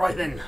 Right then,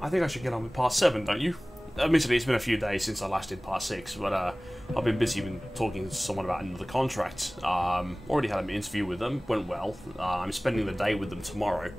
I think I should get on with part 7, don't you? Admittedly, it's been a few days since I last did part 6, but uh, I've been busy been talking to someone about another contract. Um, already had an interview with them, went well. Uh, I'm spending the day with them tomorrow,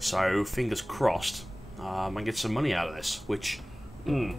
so fingers crossed um, and get some money out of this, which mm,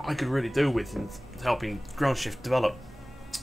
I could really do with in helping Groundshift develop.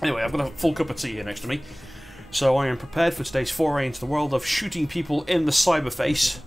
Anyway, I've got a full cup of tea here next to me, so I am prepared for today's foray into the world of shooting people in the cyberface.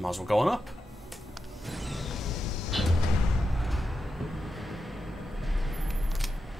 Might as well go on up.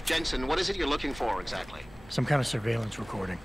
Jensen, what is it you're looking for exactly? Some kind of surveillance recording.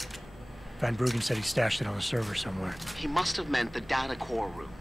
Van Bruggen said he stashed it on a server somewhere. He must have meant the data core room.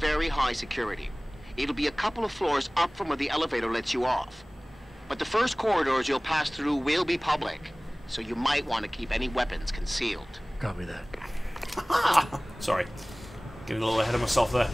Very high security. It'll be a couple of floors up from where the elevator lets you off. But the first corridors you'll pass through will be public, so you might want to keep any weapons concealed. Copy that. Sorry. Getting a little ahead of myself there.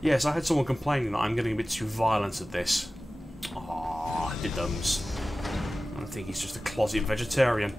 Yes, I had someone complaining that I'm getting a bit too violent at this. Ah, dums. I think he's just a closet vegetarian.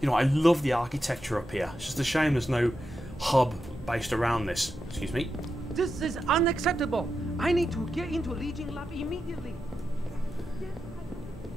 You know, I love the architecture up here. It's just a shame there's no hub based around this. Excuse me. This is unacceptable. I need to get into Legion Lab immediately.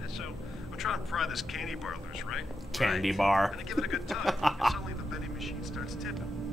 So, I'm trying to pry this candy bar loose, right? Candy Right. bar. And I give it a good tug, and suddenly the vending machine starts tipping.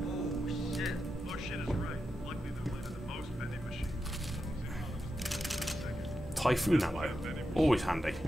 Typhoon ammo. Always handy.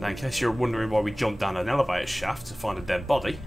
Now, in case you're wondering why we jumped down an elevator shaft to find a dead body,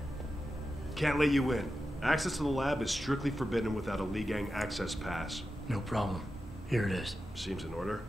Can't let you in. Access to the lab is strictly forbidden without a Lee Gang access pass. No problem. Here it is. Seems in order.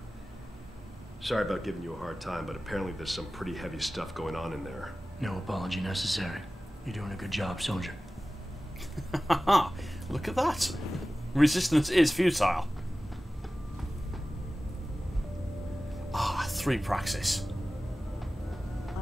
Sorry about giving you a hard time, but apparently there's some pretty heavy stuff going on in there. No apology necessary. You're doing a good job, soldier. look at that. Resistance is futile. Ah, three praxis.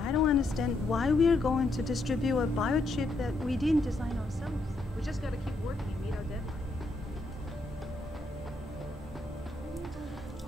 I don't understand why we are going to distribute a biochip that we didn't design ourselves. We just gotta keep working and meet our deadline.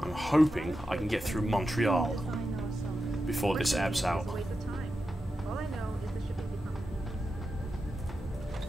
I'm hoping I can get through Montreal before this Working ebbs out.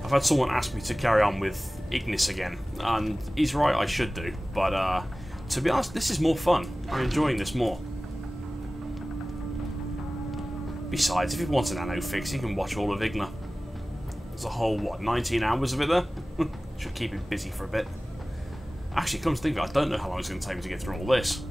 I've had someone ask me to carry on with Ignis again, and he's right, I should do, but uh, to be honest, this is more fun. I'm enjoying this more. Besides, if he wants an anno fix, he can watch all of Igna. There's a whole, what, 19 hours of it there? Should keep him busy for a bit. Actually, comes to think of it, I don't know how long it's going to take me to get through all this.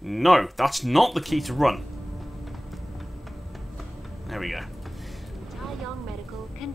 No, that's not the key to run. There we go.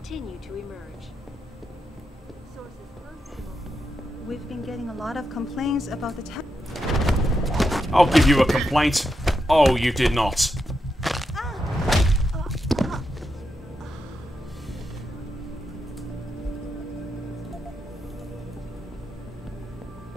Tai Yong Medical continue to emerge. Sources close. We've been getting a lot of complaints about the tech. I'll give you a complaint. Oh, you did not.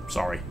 Sorry.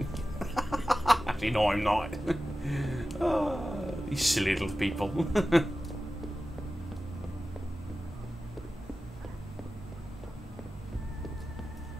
Actually, no, I'm not. Ah, these silly little people.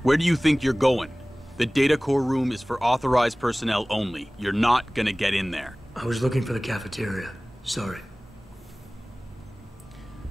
Where do you think you're going? The data core room is for authorized personnel only. You're not gonna get in there. I was looking for the cafeteria. Sorry.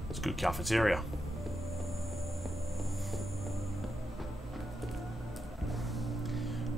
it's a good cafeteria.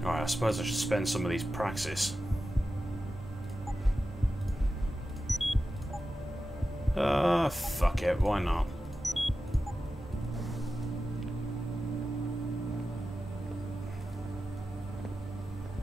Alright, I suppose I should spend some of these praxis. Uh, fuck it, why not?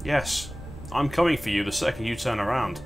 Yes, I'm coming for you the second you turn around.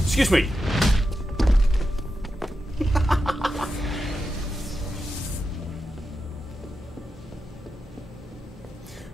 Excuse me.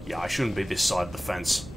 yeah, I shouldn't be this side of the fence.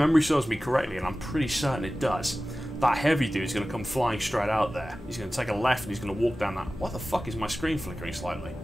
Memory serves me correctly, and I'm pretty certain it does, that heavy dude's going to come flying straight out there. He's going to take a left and he's going to walk down that... Why the fuck is my screen flickering slightly?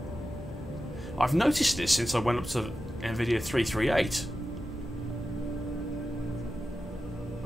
I've noticed this since I went up to NVIDIA 338.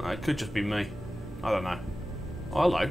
Uh, it could just be me. I don't know. Oh, hello.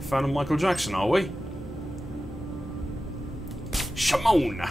Fan of Michael Jackson, are we? Shimon!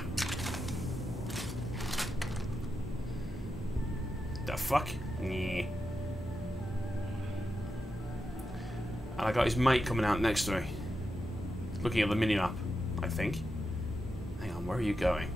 The fuck? Yeah. And I got his mate coming out next to me. Looking at the minimap, I think. Hang on, where are you going?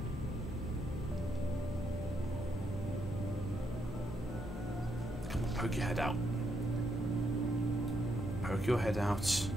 Come on, poke your head out. Poke your head out.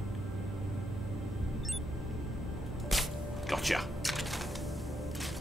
Gotcha.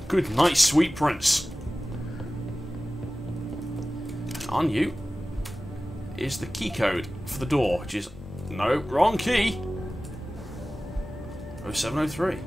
Good night, sweet prince. On you is the key code for the door, which is no wrong key. 0703.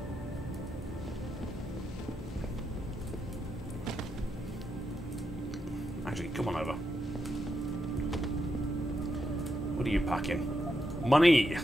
Actually, come on over. What are you packing? Money!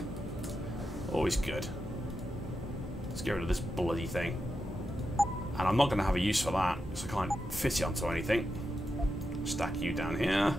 Always good. Let's get rid of this bloody thing. And I'm not going to have a use for that, because I can't fit it onto anything. Stack you down here.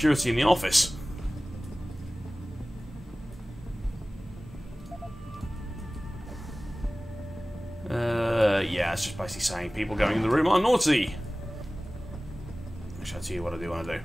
Security in the office. Uh, yeah, it's just basically saying people going in the room are naughty. Actually, I'll tell you what I do want to do.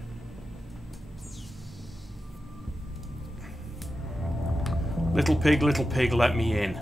Little pig, little pig, let me in.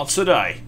Not today.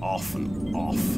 Off and off.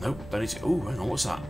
Nope, don't need to. Ooh, hang on, what's that?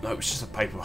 No, it's just a paper.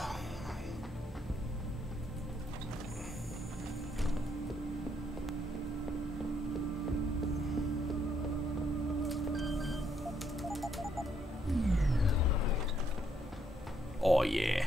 Oh, yeah.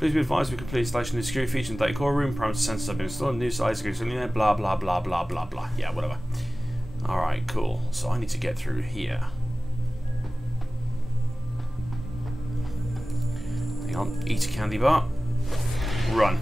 Please be advised we complete installation of the security feature in the data core room. Parameter sensors have been installed. New size security there. Blah blah blah blah blah blah. Yeah, whatever. All right, cool. So I need to get through here. Hang on. Eat a candy bar. Run.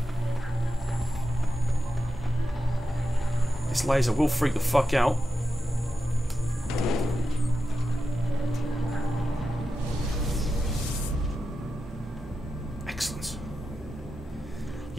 This laser will freak the fuck out.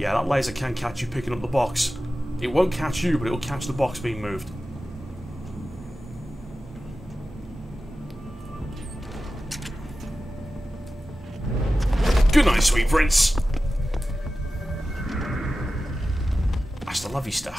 Yeah, that laser can catch you picking up the box. It won't catch you, but it'll catch the box being moved. Good night, sweet prince. Hasta la vista.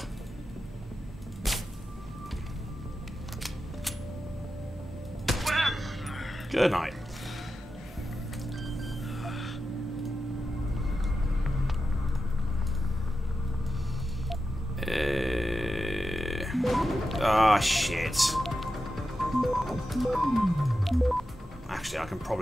Good night.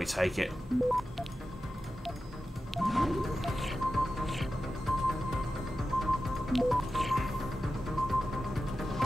Take it.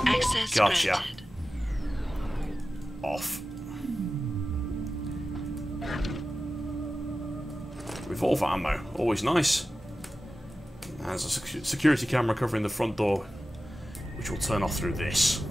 Access Gotcha. granted. Off. Revolver ammo, always nice. There's a security camera covering the front door, which will turn off through this.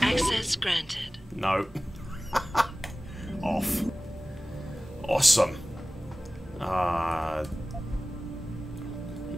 Access granted. No. Off. Awesome. Uh,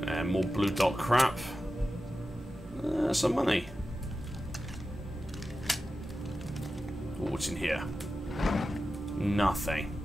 and more blue dot crap. Uh, some money. Ooh, what's in here? Nothing.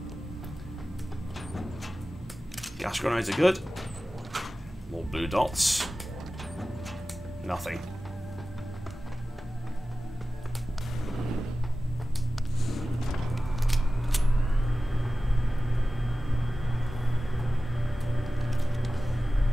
Gas grenades are good. More blue dots. Nothing.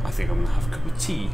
I think I'm gonna have a cup of tea.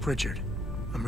Pritchard,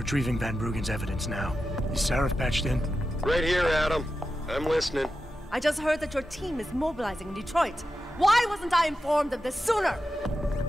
retrieving Van Bruggen's evidence now. Is Sarif patched in? Right here, Adam. I'm listening. I just heard that your team is mobilizing in Detroit. Why wasn't I informed of this sooner?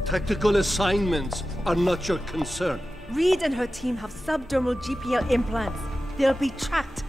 Tactical assignments are not your concern. Reed and her team have subdermal GPS implants. They'll be tracked.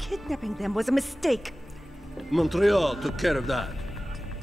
Kidnapping them was a mistake. Montreal took care of that.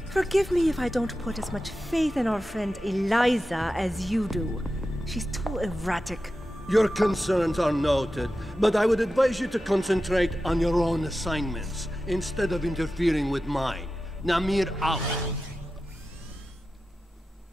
Forgive me if I don't put as much faith in our friend Eliza as you do. She's too erratic. Your concerns are noted, but I would advise you to concentrate on your own assignments instead of interfering with mine. Namir out.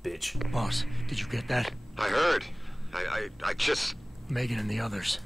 Bitch. Boss, did you get that? I heard. I, I, I just... Megan and the others.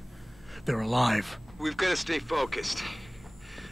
They're alive. We've got to stay focused.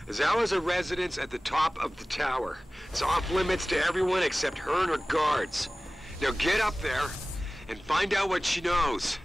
Zawa's a residence at the top of the tower. It's off limits to everyone except her and her guards. Now get up there and find out what she knows.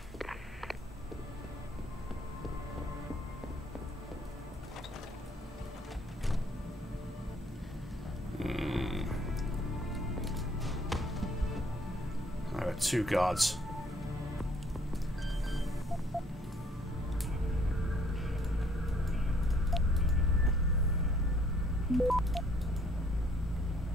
Two guards.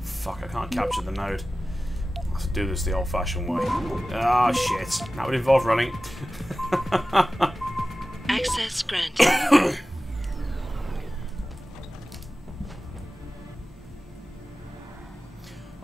Fuck, I can't capture the node. I have to do this the old-fashioned way. Ah, shit. That would involve running. Access granted.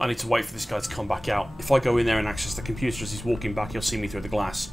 I need to wait for this guy to come back out. If I go in there and access the computer as he's walking back, he'll see me through the glass.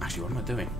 Actually, what am I doing?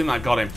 I think that got him.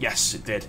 Yes, it did.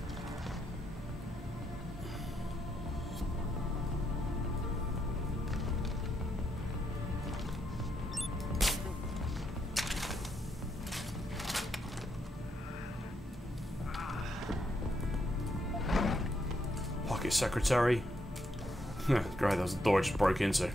Pocket secretary. Great, that was the door I just broke into.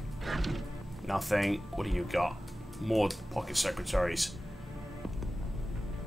Nothing. What do you got? More pocket secretaries.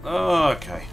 Okay.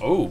Oh.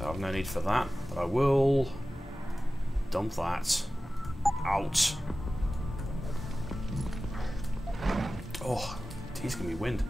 I have no need for that, but I will dump that out. He's gonna be wind.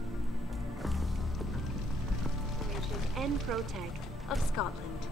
Enprotech of Scotland.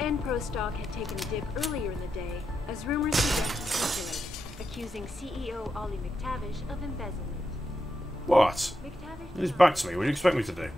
Enpro stock had taken a dip earlier in the day as rumors began to circulate, accusing CEO Ollie McTavish of embezzlement. What? McTavish He's back to me. What do you expect me to do?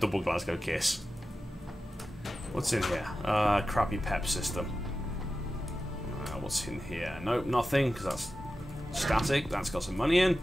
Double Glasgow kiss. What's in here? Uh, crappy pep system. Uh, what's in here? Nope, nothing, because that's static. That's got some money in.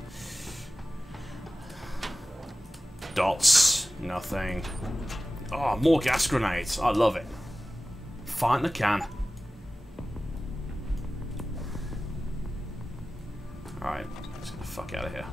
Dots. Nothing. Oh, more gas grenades. I love it. Find the can. Alright, let's get the fuck out of here.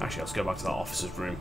Actually, let's go back to that officer's room.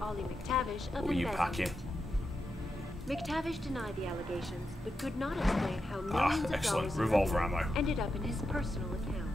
Ollie McTavish of you packing? McTavish denied the allegations, but could not explain how Ah, millions of dollars Revolver ammo. ended up in his personal account.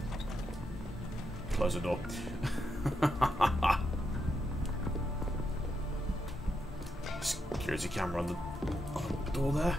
Close the door. Security camera on the, on the door there.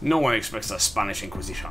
No one expects a Spanish Inquisition.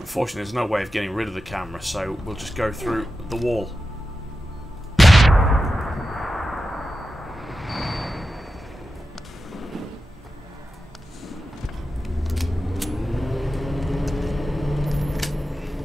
Unfortunately, there's no way of getting rid of the camera, so we'll just go through the wall.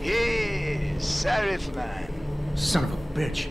Hey, Sarif man. Son of a bitch.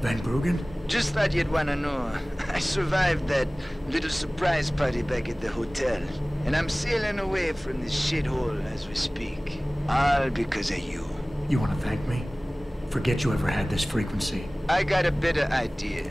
Van Bruggen? Just thought you'd wanna know. I survived that little surprise party back at the hotel. And I'm sailing away from this shithole as we speak. All because of you. You want to thank me? Forget you ever had this frequency. I got a better idea.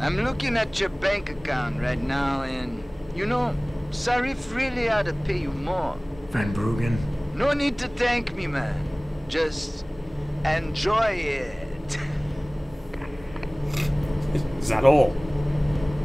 I'm looking at your bank account right now and, you know, Sarif really ought to pay you more. Van Bruggen? No need to thank me, man. Just enjoy it. Is that all?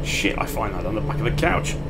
Shit, I find that on the back of the couch. You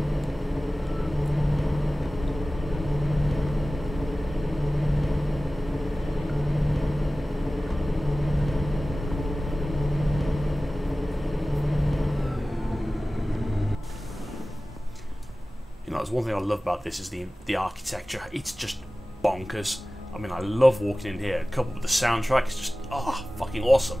know, there's one thing I love about this is the the architecture. It's just bonkers. I mean, I love walking in here. Coupled with the soundtrack, it's just ah, fucking awesome.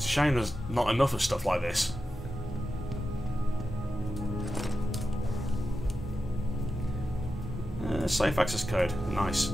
It's a shame there's not enough of stuff like this. Uh, safe access code. Nice.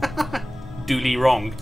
Dooley wrong.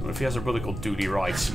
what if he has a brother called Dooley Right?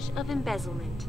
McTavish of embezzlement.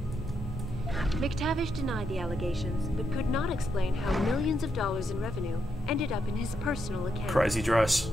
McTavish denied the allegations, but could not explain how millions of dollars in revenue ended up in his personal account. Crazy dress.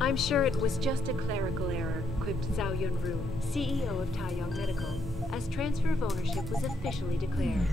I'm sure it was just a clerical error, quipped Zhao Yunru, CEO of Taiyong Medical, as transfer of ownership was officially declared.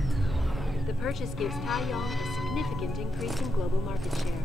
The purchase gives Taiyong a significant increase in global market share.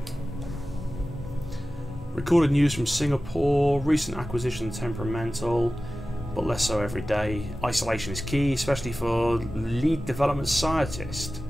Recorded news from Singapore. Recent acquisition temperamental, but less so every day. Isolation is key, especially for lead development scientist.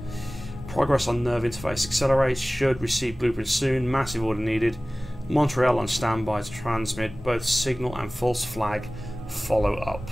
Progress on nerve interface accelerates. Should receive blueprints soon. Massive order needed. Montreal on standby to transmit both signal and false flag follow up.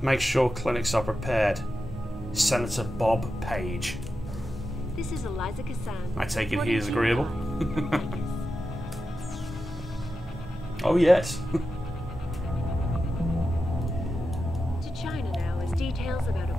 Make sure clinics are prepared. Senator Bob Page. This is Eliza Cassan. I take it he is agreeable. oh yes.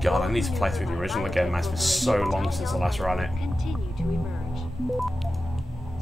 God, I need to play through the original again, man. It's been so long since I last ran it. continue to emerge.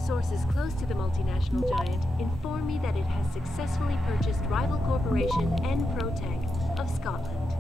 Sources close to the multinational giant inform me that it has successfully purchased rival corporation Enprotech of Scotland.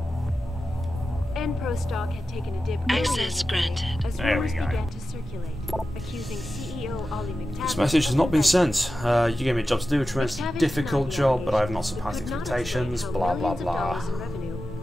Enpro stock had taken a dip earlier in Access granted. as There we rumors go. began to circulate, accusing CEO Ollie McTavish This message has not been sent. Uh, you gave me a job to do, a tremendously difficult job, but I have not surpassed could not expectations. Blah blah millions of dollars blah.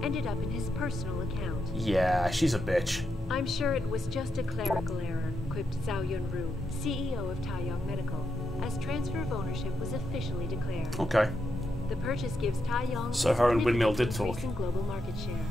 Ended up in his personal account. Yeah, she's a bitch. I'm sure it was just a clerical error, quipped Zhao Yunru, CEO of Taiyong Medical, as transfer of ownership was officially declared. Okay. The purchase gives Taiyong So her and Windmill did talk. in global market share.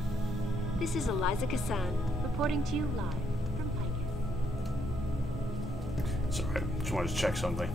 This is Eliza Cassan, reporting to you live from Picus. Sorry, just wanted to check something.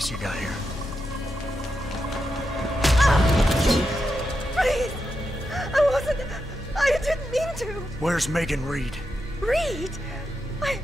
Place you got here. Please! I wasn't. I didn't mean to. Where's Megan Reed? Reed? I.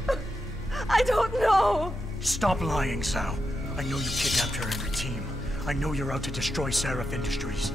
I don't know. Stop lying, Sal. I know you kidnapped her and her team. I know you're out to destroy Sarif Industries.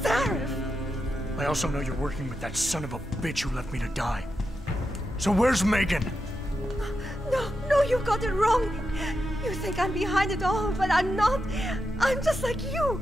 Sarif? I also know you're working with that son of a bitch who left me to die. So where's Megan? No, no, you got it wrong. You think I'm behind it all, but I'm not. I'm just like you.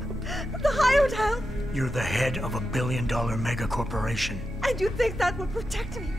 The hired help. You're the head of a billion dollar mega corporation. And you think that would protect me.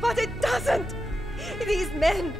But it doesn't. These men,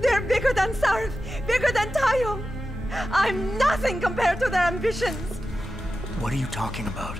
they're bigger than Sarif, bigger than Tayo. I'm nothing compared to their ambitions. What are you talking about?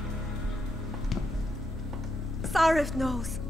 Sarif knows.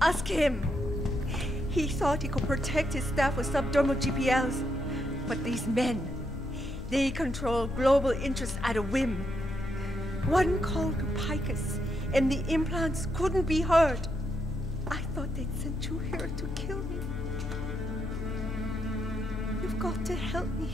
Ask him. He thought he could protect his staff with subdermal GPSs. But these men, they control global interests at a whim. One call to Picus, and the implants couldn't be heard. I thought they'd sent you here to kill me. You've got to help me.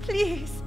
Please.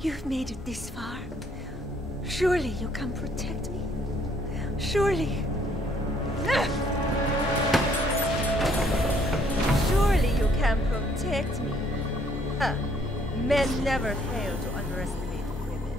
You've made it this far. Surely you can protect me. Surely. Ah! Surely you can protect me. Huh. Men never fail to underestimate women.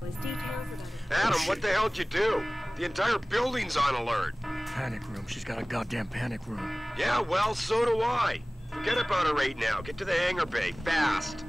Was details about Adam, oh, what the hell'd you do? The entire building's on alert. Panic room. She's got a goddamn panic room. Yeah, well, so do I. Forget about her right now. Get to the hangar bay, fast.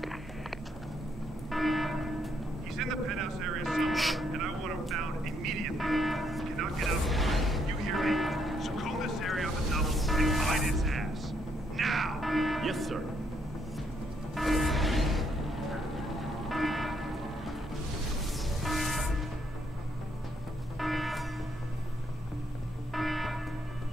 He's in the penthouse area somewhere, and I want him found immediately. He cannot get out of the way. You hear me? So comb this area on the double and find his ass. Now! Yes, sir.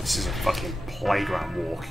This is a fucking playground walk.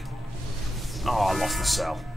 Oh, I lost the cell.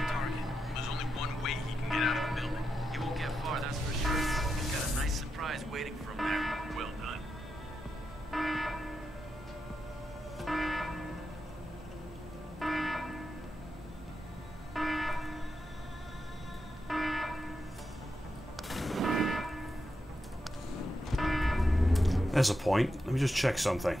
There's a point. Let me just check something.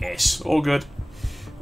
Yes, all good.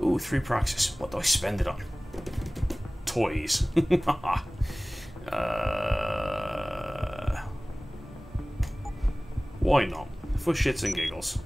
Ooh, three praxis. What do I spend it on? Toys. uh, why not? For shits and giggles.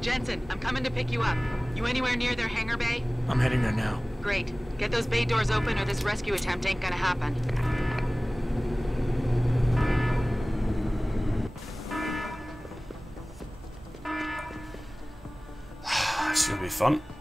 Jensen, I'm coming to pick you up. You anywhere near their hangar bay? I'm heading there now. Great. Get those bay doors open or this rescue attempt ain't gonna happen. Fun.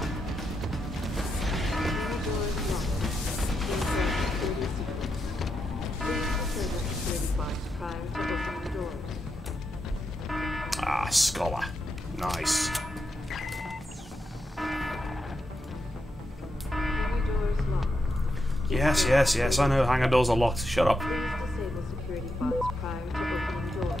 Yes, yes. I know hangar doors are locked. Shut up. Please disable security box prior to opening doors.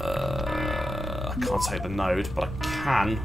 Uh, I can't take the node, but I can.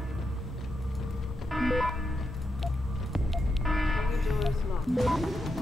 Hangar door is locked.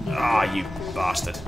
Ah, you bastard.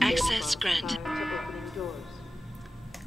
Access box granted. prior to opening doors.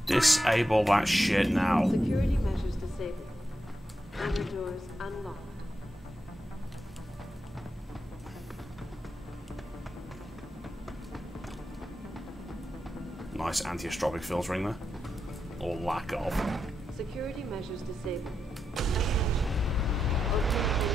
Disable that shit now. Security measures disabled. Hangar doors unlocked. Nice anisotropic filtering there. Or lack of. Security measures disabled. Attention.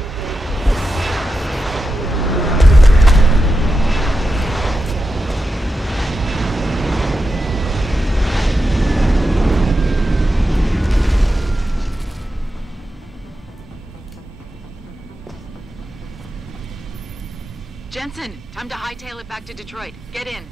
Jensen, time to hightail it back to Detroit. Get in.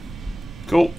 Cool.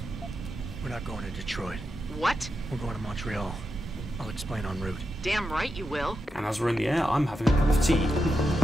We're not going to Detroit. What? We're going to Montreal. I'll explain en route. Damn right you will. And as we're in the air, I'm having a cup of tea.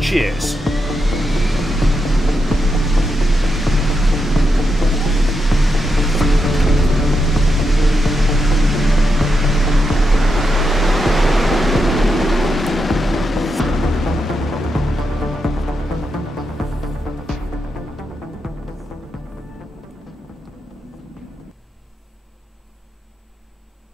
Cheers.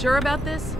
Sure about this?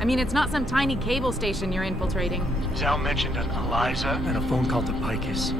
I mean, it's not some tiny cable station you're infiltrating. Zhao mentioned an Eliza and a phone call to Picus.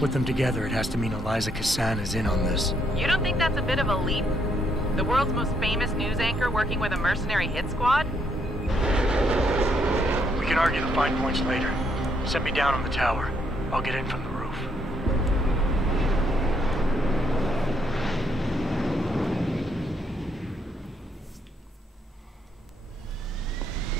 Put them together, it has to mean Eliza Cassan is in on this. You don't think that's a bit of a leap? The world's most famous news anchor working with a mercenary hit squad? We can argue the fine points later. Set me down on the tower. I'll get in from the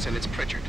roof. Jensen, it's Pritchard.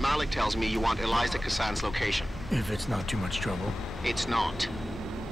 Malik tells me you want Eliza Cassan's location. If it's not too much trouble. It's not.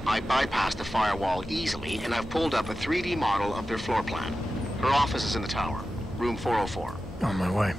I bypassed the firewall easily, and I've pulled up a 3D model of their floor plan. Her office is in the tower, room 404. On my way.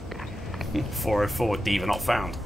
404, Diva not found.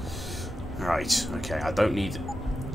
Right, okay, I don't need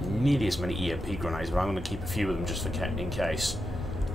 nearly as many EMP grenades, but I'm going to keep a few of them just for ca in case.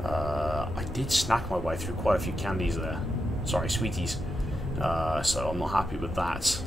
Uh, I did snack my way through quite a few candies there. Sorry, sweeties. Uh, so I'm not happy with that.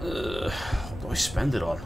Uh, what do I spend it on?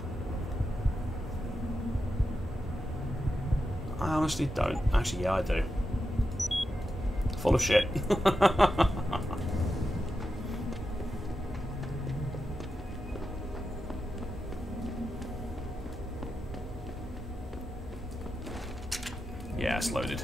I honestly don't. Actually, yeah, I do. Full of shit. yeah, it's loaded.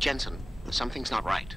Jensen, something's not right.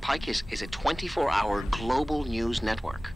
Picus is a 24-hour global news network.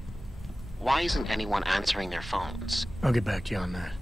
Why isn't anyone answering their phones? I'll get back to you on that.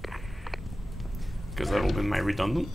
Because they've all my redundant.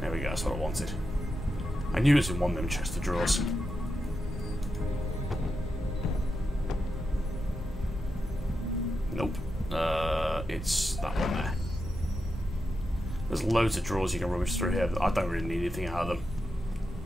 There we go, that's what I wanted. I knew it was in one of them chest of drawers. Nope. Uh, it's that one there. There's loads of drawers you can rummage through here, but I don't really need anything out of them.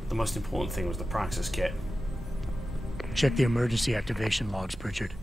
The most important thing was the Praxis kit. Check the emergency activation logs, Pritchard.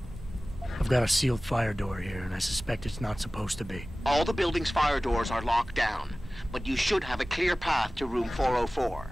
I've got a sealed fire door here, and I suspect it's not supposed to be. All the building's fire doors are locked down, but you should have a clear path to room 404.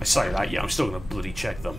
I say that, yeah, I'm still gonna bloody check them.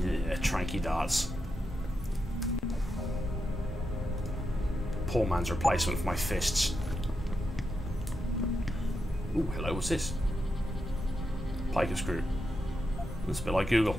Yeah, tranky darts. Poor man's replacement for my fists. Ooh, hello, what's this? Picus group. That's a bit like Google.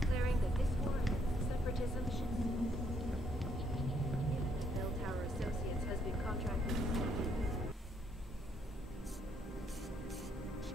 Declaring that this war against separatism should Bell Tower Associates has been contracted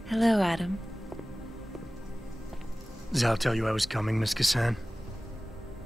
Hello, Adam. Zhao tell you I was coming, Miss Cassan?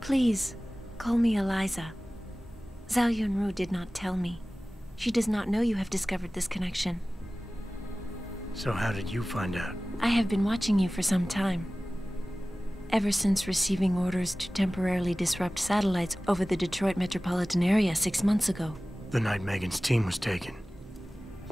Please, call me Eliza. Zhao Yunru did not tell me. She does not know you have discovered this connection. So how did you find out? I have been watching you for some time. Ever since receiving orders to temporarily disrupt satellites over the Detroit metropolitan area six months ago. The night Megan's team was taken.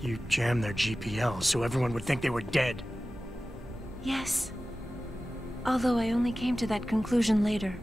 You jammed their GPS so everyone would think they were dead. Yes. Although I only came to that conclusion later.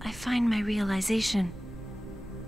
I find my realization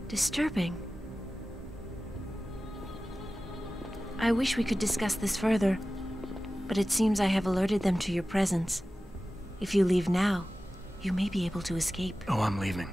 disturbing. I wish we could discuss this further, but it seems I have alerted them to your presence. If you leave now, you may be able to escape. Oh, I'm leaving.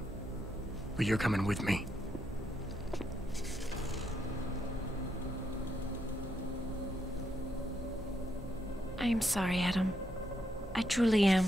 But you're coming with me. I am sorry, Adam. I truly am.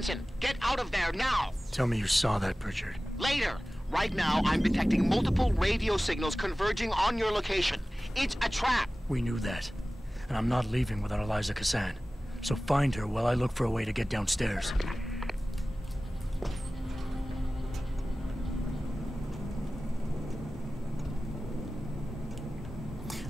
Jensen, get out of there now! Tell me you saw that, Pritchard. Later! Right now, I'm detecting multiple radio signals converging on your location. It's a trap! We knew that. And I'm not leaving without Eliza Cassan. So find her while I look for a way to get downstairs.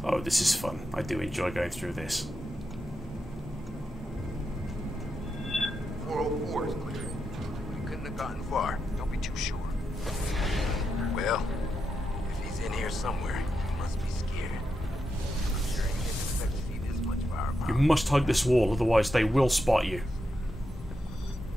Oh, this is fun. I do enjoy going through this. 404 is clear. We couldn't have gotten far. Don't be too sure. Well, if he's in here somewhere, he must be scared. I'm sure he didn't expect to see this much firepower. You must hug this wall, otherwise they will spot you.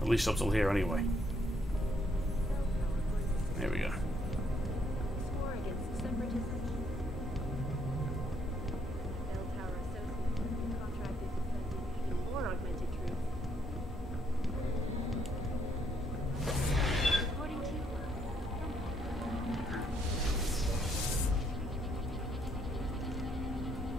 At least up till here, anyway.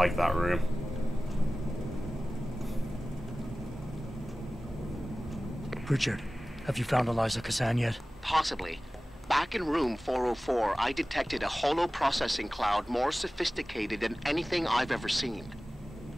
Like that room. Pritchard, have you found Eliza Cassan yet? Possibly. Back in room 404, I detected a holo processing cloud more sophisticated than anything I've ever seen.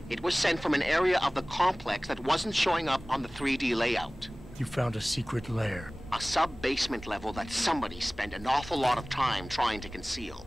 It was sent from an area of the complex that wasn't showing up on the 3D layout. You found a secret lair. A sub-basement level that somebody spent an awful lot of time trying to conceal.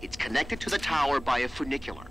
It's connected to the tower by a funicular.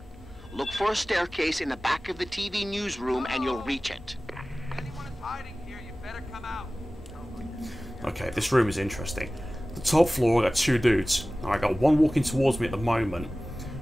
Look for a staircase in the back of the TV newsroom and you'll reach it. Okay, this room is interesting. The top floor, I got two dudes. I got one walking towards me at the moment.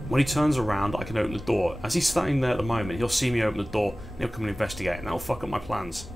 When he turns around, I can open the door. As he's standing there at the moment, he'll see me open the door, and he'll come and investigate, and that'll fuck up my plans.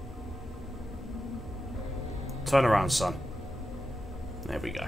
Turn around, son. There we go.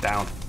Down.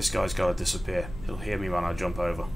This guy's gotta disappear. He'll hear me when I jump over.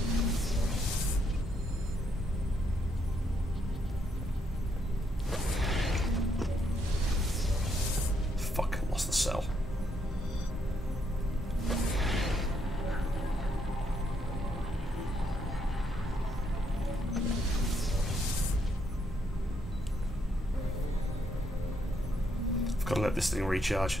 Recharge.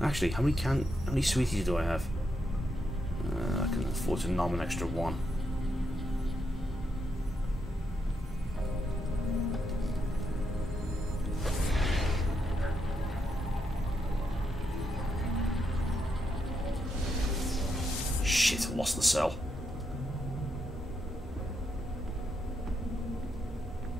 Actually, how many can, how many sweeties do I have? Uh, I can afford to nom an extra one. Shit, I lost the cell.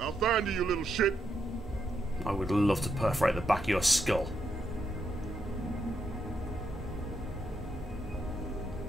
I'll find you, you little shit. Would love to perforate the back of your skull.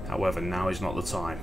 However, now is not the time.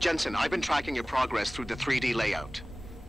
Jensen, I've been tracking your progress through the 3D layout.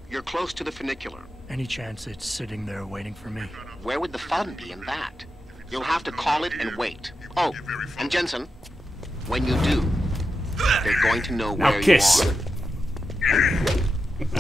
You're close to the funicular. Any chance it's sitting there waiting for me? Where would the fun be in that? You'll have to call it and wait. Oh, and Jensen, when you do, they're going to know Now where kiss. you are.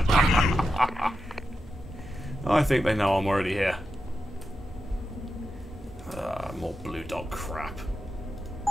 I think they know I'm already here. Uh, more blue dog crap.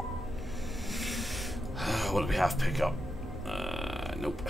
what do we have pick up? Uh, nope.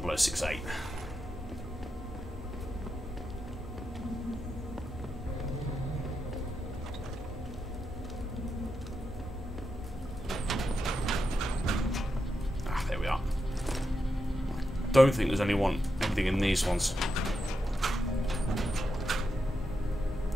0068. Ah, there we are. Don't think there's anyone anything in these ones.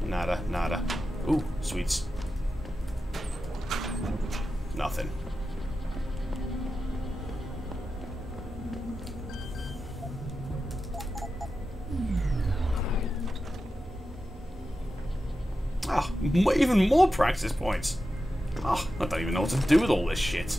Nada, nada. Ooh, sweets. Nothing. Even more Praxis points. Ah, I don't even know what to do with all this shit.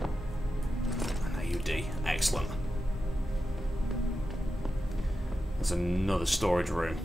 An AUD, excellent. There's another storage room.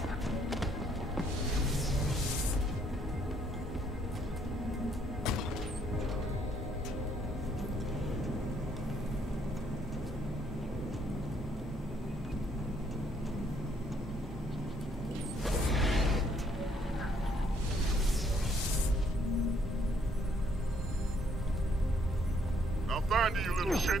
You, little shit.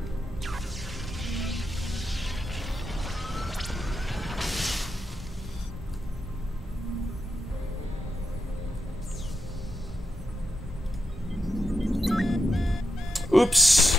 Oops.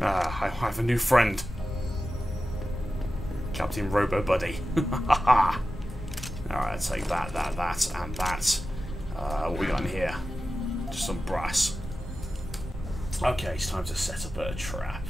Ah, I have a new friend. Captain Robo Buddy. Alright, take that, that, that, and that. Uh, what we got in here? Some brass. Okay, it's time to set up a trap.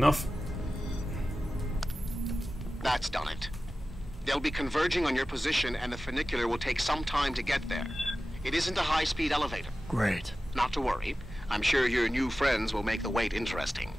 Enough. That's done it. They'll be converging on your position and the funicular will take some time to get there. It isn't a high-speed elevator. Great. Not to worry. I'm sure your new friends will make the wait interesting.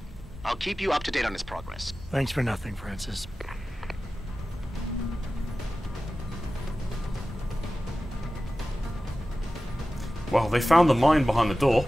I'll keep you up to date on his progress. Thanks for nothing, Francis. Well, they found the mine behind the door.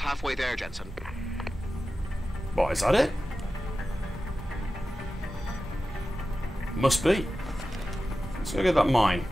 Halfway there, Jensen. What, is that it? Must be. Let's go get that mine.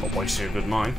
Not way a good mine.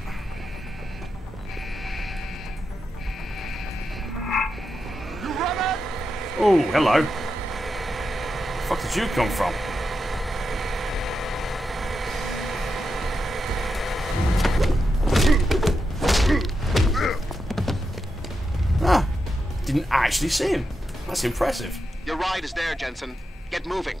Impressive. Your ride is there, Jensen. Get moving.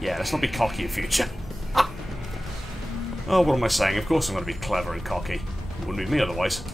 Yeah, let's not be cocky in future. Oh, what am I saying? Of course I'm going to be clever and cocky. Wouldn't be me otherwise.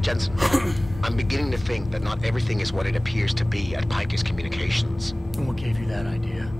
Jensen, I'm beginning to think that not everything is what it appears to be at Picus Communications. And what gave you that idea?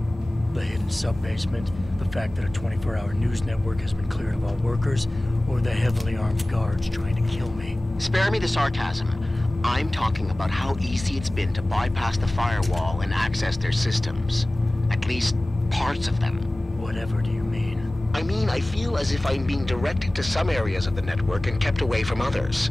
The hidden sub-basement, the fact that a 24-hour news network has been cleared of all workers, or the heavily armed guards trying to kill me? Spare me the sarcasm. I'm talking about how easy it's been to bypass the firewall and access their systems. At least, parts of them. Whatever do you mean? I mean, I feel as if I'm being directed to some areas of the network and kept away from others.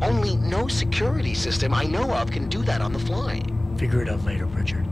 Only no security system I know of can do that on the fly. Figure it out later, Pritchard.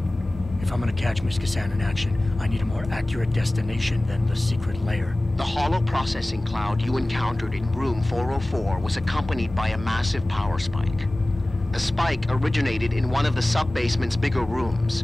If I'm gonna catch Miss Cassan in action, I need a more accurate destination than the secret lair. The hollow processing cloud you encountered in room 404 was accompanied by a massive power spike. The spike originated in one of the sub-basement's bigger rooms,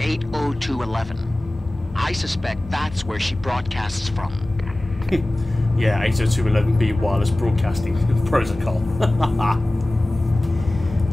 80211. I suspect that's where she broadcasts from. Yeah, 802.11b wireless broadcasting protocol.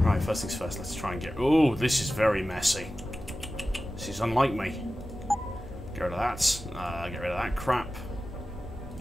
right, first things first, let's try and get... Oh, this is very messy. This is unlike me. Get rid of that. Uh, get rid of that crap.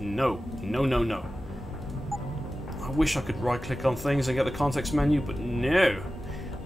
No. No, no, no. I wish I could right-click on things and get the context menu, but no.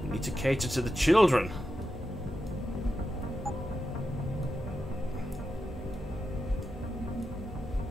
We need to cater to the children.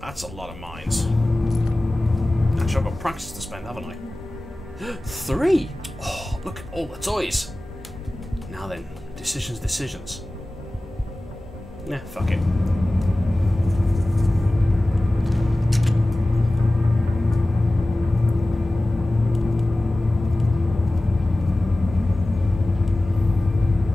That's a lot of mines. Actually, I've got Praxis to spend, haven't I? Three! Oh, look at all the toys! Now then, decisions, decisions. Yeah, fuck it.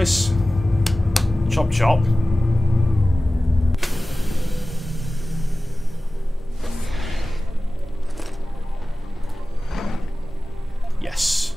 Nice. Chop chop. Yes.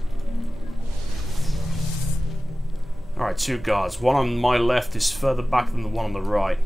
Alright, two guards. One on my left is further back than the one on the right.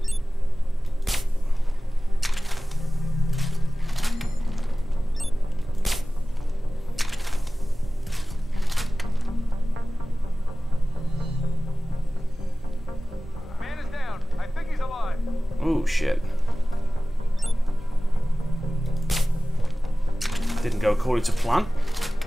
According to plan.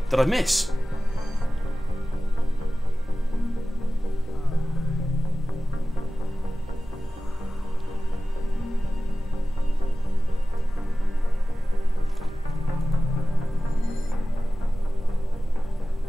Did I miss?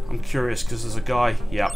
I'm curious because there's a guy. Yep.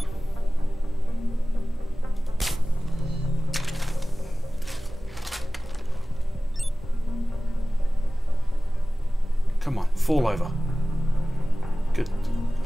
Come on, fall over.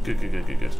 Good. Good, good, good, good.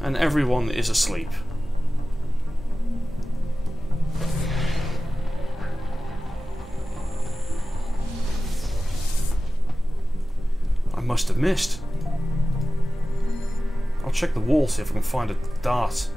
And everyone is asleep. I must have missed. I'll check the wall, see if I can find a dart.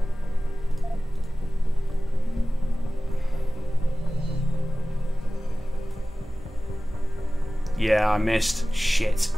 Yeah, I missed. Shit.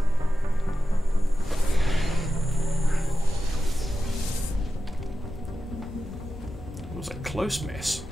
close miss.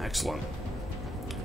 Excellent.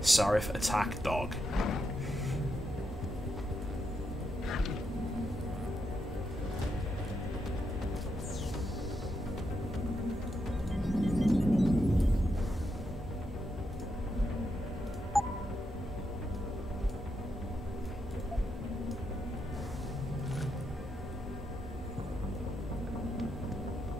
Sarif attack dog.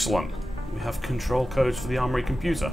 Excellent. We have control codes for the armory computer.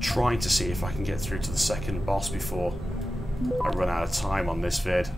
Trying to see if I can get through to the second boss before I run out of time on this vid.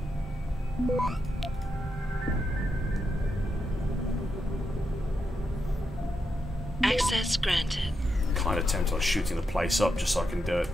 Access granted. Kind of tempted on shooting the place up just so I can do it.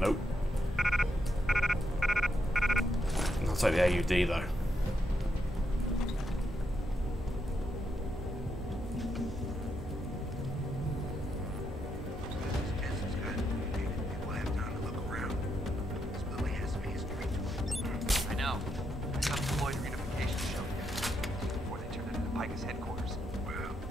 Nope. I'll take the AUD though.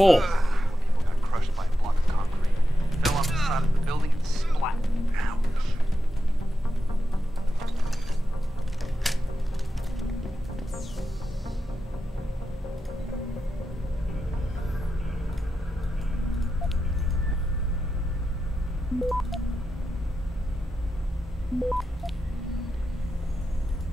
You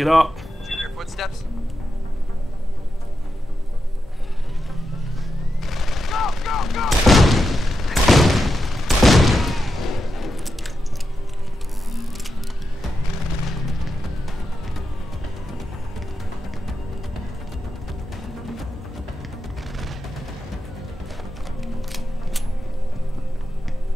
Back it up. Did you hear footsteps? Go, go, go!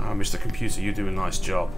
Ah, Mr. Computer, you do a nice job.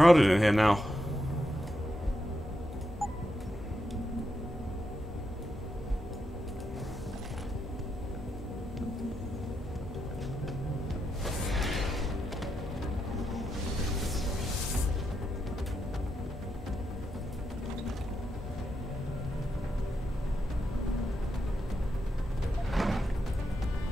Crowded in here now.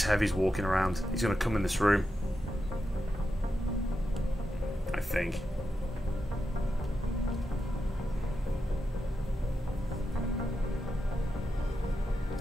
This heavy's walking around. He's gonna come in this room. I think.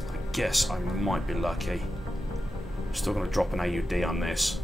I guess I might be lucky. I'm Still gonna drop an AUD on this.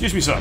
Excuse me, sir.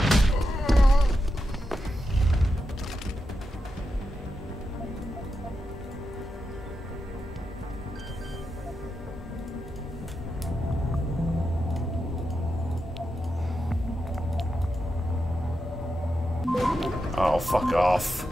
Oh, fuck off.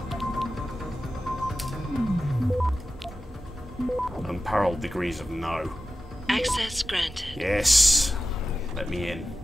Unparalleled degrees of no. Access granted. Yes. Let me in.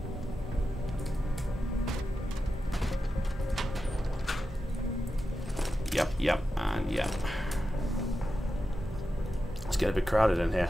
Crowded in here.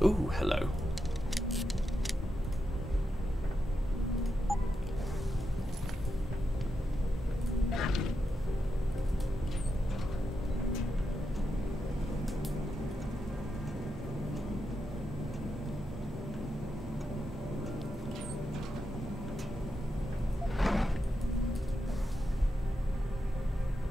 Ooh, hello.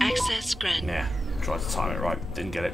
Access granted. Yeah, tried to time it right, didn't get it.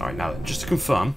Alright, now then, just to confirm.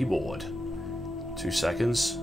Keyboard. Two seconds.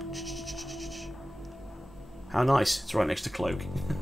How nice. It's right next to Cloak.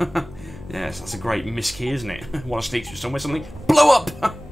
yes, that's a great miss isn't it? Want to sneak through somewhere, something blow up!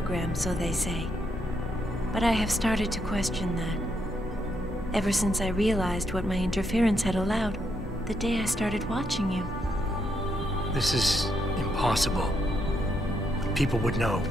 program, so they say. But I have started to question that. Ever since I realized what my interference had allowed, the day I started watching you. This is impossible. People would know.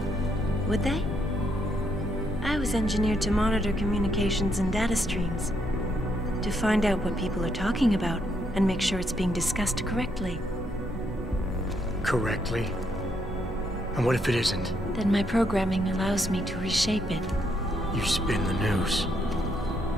Would they? I was engineered to monitor communications and data streams. To find out what people are talking about and make sure it's being discussed correctly. Correctly? And what if it isn't? Then my programming allows me to reshape it. You spin the news.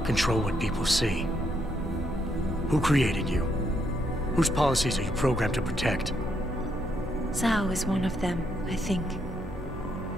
Control what people see. Who created you? Whose policies are you programmed to protect? Zhao is one of them, I think.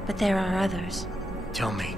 But there are others. Tell me.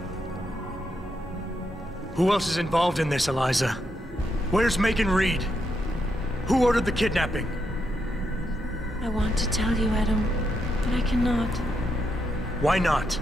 Who else is involved in this, Eliza? Where's Megan Reed? Who ordered the kidnapping? I want to tell you, Adam, but I cannot. Why not?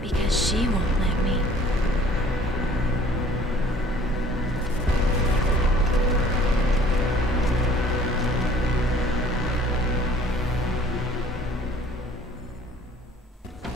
Because she won't let me.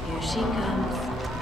Here she comes.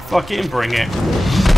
Fucking bring it.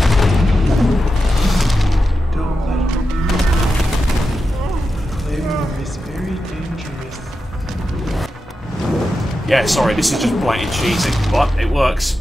Yeah, sorry, this is just blatant cheesy, but it works.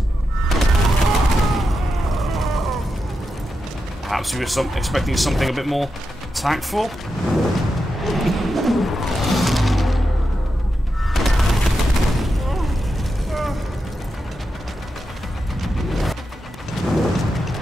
Perhaps we were some, expecting something a bit more tactful?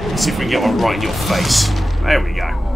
Let's see if we can get one right in your face. There we go.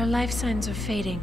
Her life signs are fading.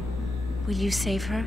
Will you save her?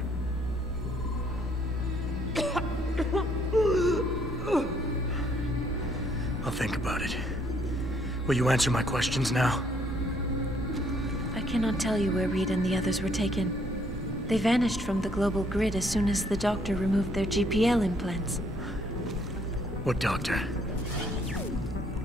I'll think about it. Will you answer my questions now? I cannot tell you where Reed and the others were taken. They vanished from the global grid as soon as the doctor removed their GPS implants. What doctor?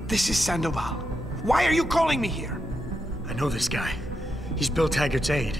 This is Sandoval. Why are you calling me here? I know this guy. He's Bill Taggart's aide.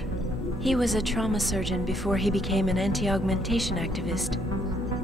He was a trauma surgeon before he became an anti-augmentation activist.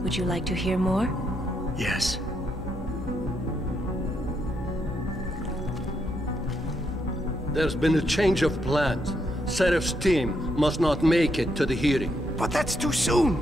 Would you like to hear more? Yes. There's been a change of plans. Sarif's team must not make it to the hearing. But that's too soon.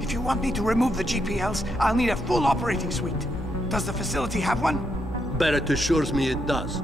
If you want me to remove the GPSs, I'll need a full operating suite. Does the facility have one? Barrett assures me it does.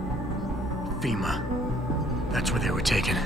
FEMA. That's where they were taken.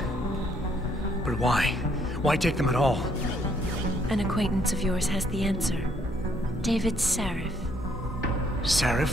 But why? Why take them at all? An acquaintance of yours has the answer. David Sarif. Sarif?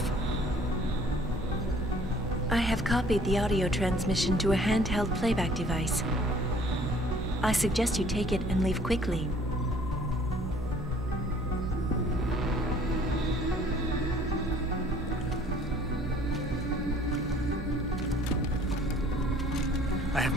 I have copied the audio transmission to a handheld playback device. I suggest you take it and leave quickly.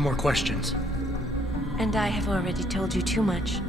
More questions. And I have already told you too much.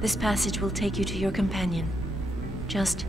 This passage will take you to your companion. Just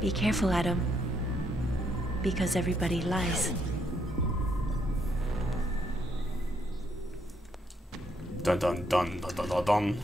be careful, Adam. Because everybody lies. Dun dun dun dun dun dun dun.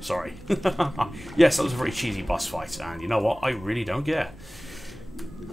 Sorry. yes, that was a very cheesy boss fight, and you know what? I really don't care.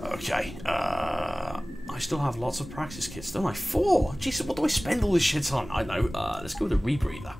Okay, uh, I still have lots of Praxis kits, don't I? Four! Jesus, what do I spend all this shit on? I know, uh, let's go with a rebreather.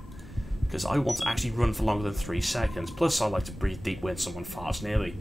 Because I want to actually run for longer than three seconds. Plus, I like to breathe deep when someone farts near me.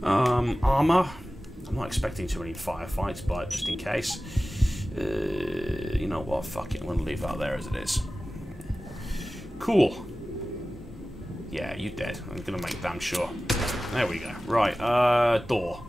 Um, armor. I'm not expecting too many firefights, but just in case. Uh, you know what? Fuck it. I'm going to leave that there as it is. Cool. Yeah, you dead. I'm going to make damn sure. There we go. Right, uh, door.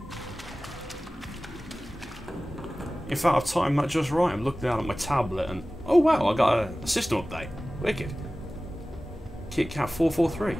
In fact, I've timed that just right. I'm looking down at my tablet and... Oh, wow, I got a, system update. Wicked. KitKat 443.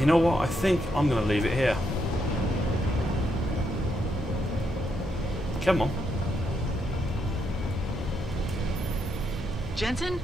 You know what? I think I'm going to leave it here. Come on. Jensen?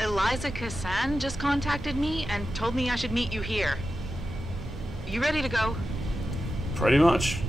Eliza Cassan just contacted me and told me I should meet you here. You ready to go? Pretty much.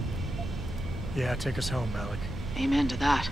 Yeah, take us home, Malik. Amen to that.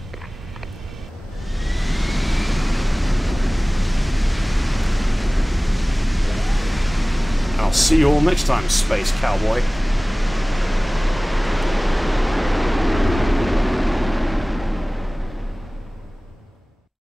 I'll see you all next time, Space Cowboy.